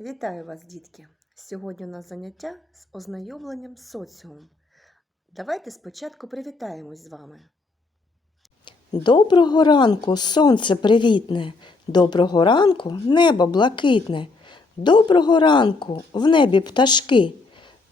Вітаю вас, дітки! Сьогодні у нас заняття з ознайомленням з соціумом. Давайте спочатку привітаємось з вами. Доброго ранку, сонце привітне. Доброго ранку, небо блакитне. Доброго ранку, в небі пташки.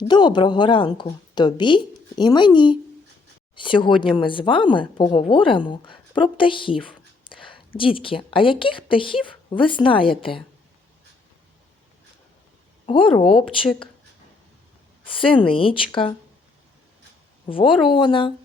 Доброго ранку тобі і мені. Сьогодні ми з вами поговоримо про птахів. Дітки, а яких птахів ви знаєте? Горобчик, синичка, ворона.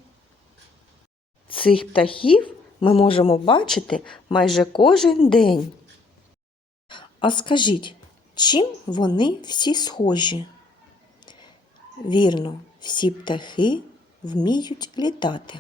Цих птахів ми можемо бачити майже кожен день. А скажіть, чим вони всі схожі? Вірно, всі птахи вміють літати.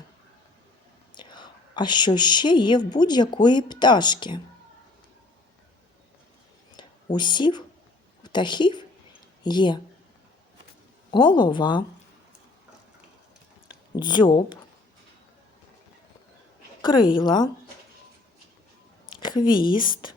А що ще є в будь-якої пташки? Усіх птахів є голова, дзьоб, крила, хвіст,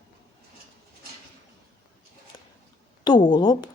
тулуб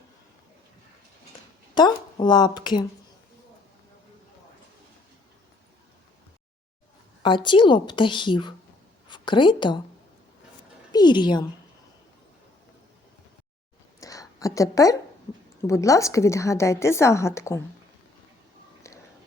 та лапки. А тіло птахів вкрито пір'ям. А тепер, будь ласка, відгадайте загадку.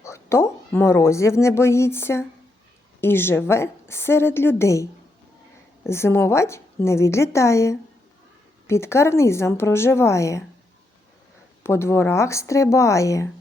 Хто морозів не боїться і живе серед людей? Зимувать не відлітає, під карнизом проживає, по дворах стрибає,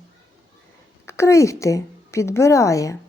крихти підбирає.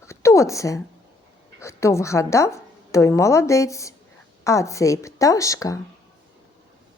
Хто це? Хто вгадав, той молодець, а цей пташка.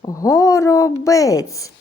Горобець.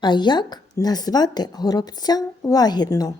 А як назвати горобця лагідно?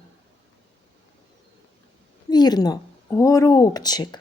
Вірно, горобчик.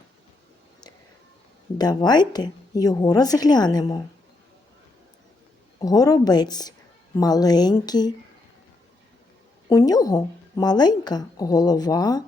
Давайте його розглянемо. Горобець маленький. У нього маленька голова,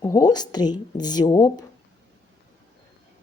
гострий дзьоб,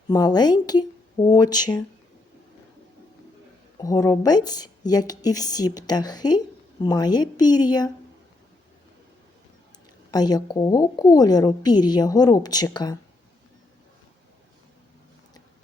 маленькі очі. Горобець, як і всі птахи, має пір'я. А якого кольору пір'я горобчика?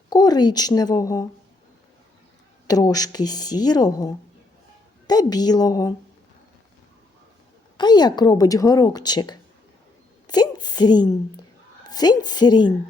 Коричневого, трошки сірого та білого. А як робить горобчик? Цинь-црінь, цинь-црінь.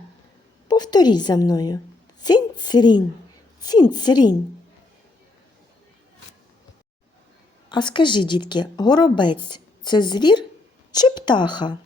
Повторіть за мною. Цинь-црінь, цинь-црінь. А скажіть, дітки, горобець це звір чи птаха?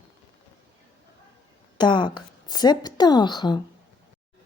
Так, це птаха.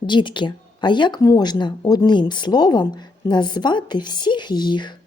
Дітки, а як можна одним словом назвати всіх їх?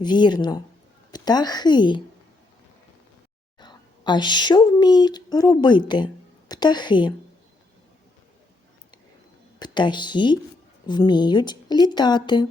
Вірно, птахи. А що вміють робити птахи? Птахи вміють літати.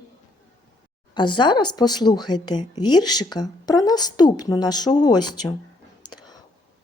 А зараз послухайте віршика про наступну нашу гостю.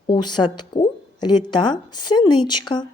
У садку літа синичка.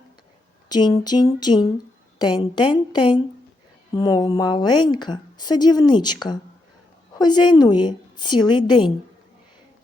Тінь-тінь-тінь, тень-тень-тень, мов маленька садівничка. Хозяйнує цілий день.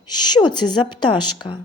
Що це за пташка?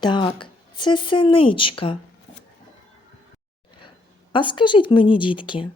Так, це синичка. А скажіть мені, дітки,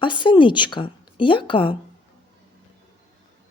а синичка яка?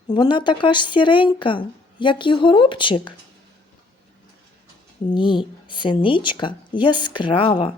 Вона така ж сіренька, як і горобчик? Ні, синичка яскрава.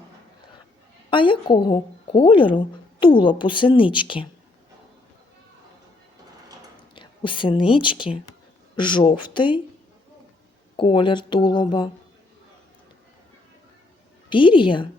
А якого кольору тулоп у синички? У синички жовтий колір тулоба. Пір'я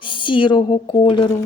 сірого кольору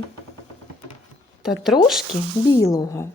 та трошки білого.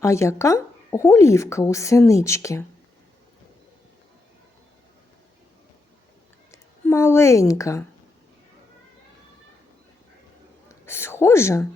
А яка голівка у синички? Маленька, схожа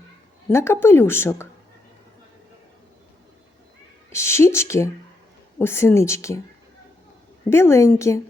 на капелюшок. Щічки у синички біленькі.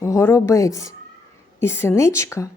горобець і синичка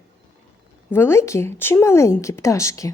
великі чи маленькі пташки?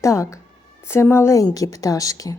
Так, це маленькі пташки.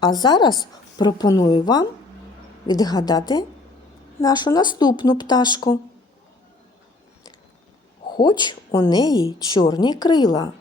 А зараз пропоную вам відгадати нашу наступну пташку. Хоч у неї чорні крила,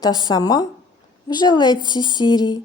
та сама в жилетці сірій,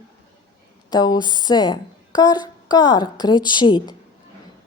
та усе кар-кар кричить.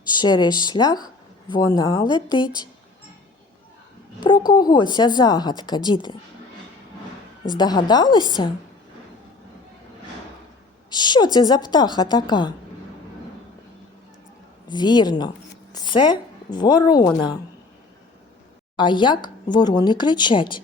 Через шлях вона летить. Про кого ця загадка, діти? Здогадалися? Що це за птаха така? Вірно, це ворона. А як ворони кричать?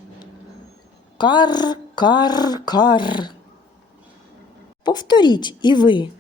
Кар, кар, кар. Повторіть і ви.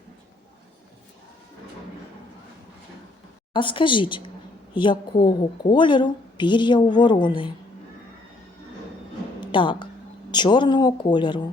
А скажіть, якого кольору пір'я у ворони? Так, чорного кольору.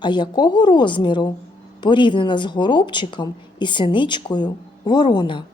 А якого розміру порівняно з горобчиком і синичкою ворона?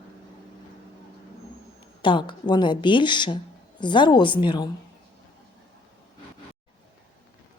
Так, вона більше за розміром.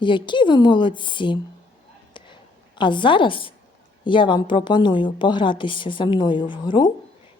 Які ви молодці! А зараз я вам пропоную погратися за мною в гру,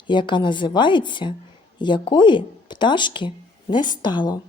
яка називається Якої пташки не стало.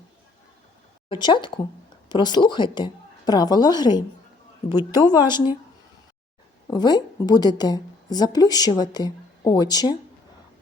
Спочатку прослухайте правила гри. Будьте уважні. Ви будете заплющувати очі,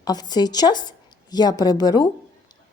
а в цей час я приберу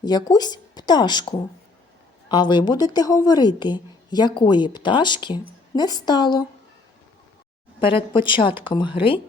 якусь пташку, а ви будете говорити, якої пташки не стало. Перед початком гри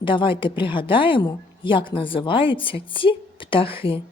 давайте пригадаємо, як називаються ці птахи.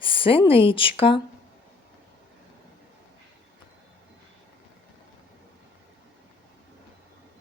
Синичка.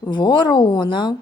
Ворона.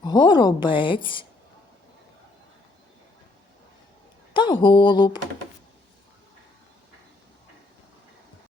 Горобець та голуб.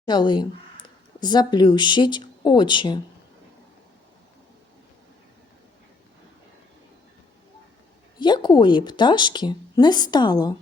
Почали. Заплющіть очі. Якої пташки не стало?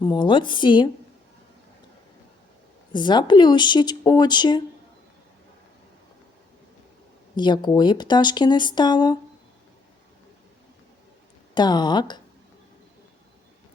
Молодці. Заплющіть очі. Якої пташки не стало? Так.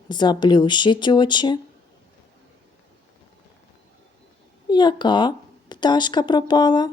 Заплющіть очі. Яка пташка пропала?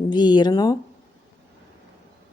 Вірно.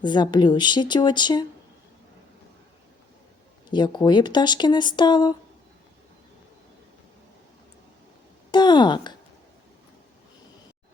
Заплющіть очі. Якої пташки не стало? Так.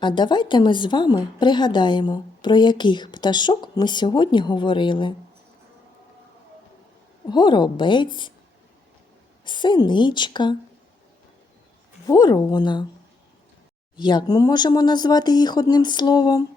А давайте ми з вами пригадаємо, про яких пташок ми сьогодні говорили. Горобець, синичка, ворона. Як ми можемо назвати їх одним словом?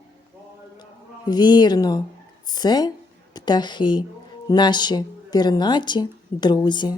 Вірно, це птахи, наші пірнаті друзі.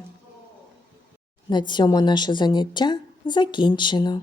На цьому наше заняття закінчено.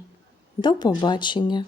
До побачення!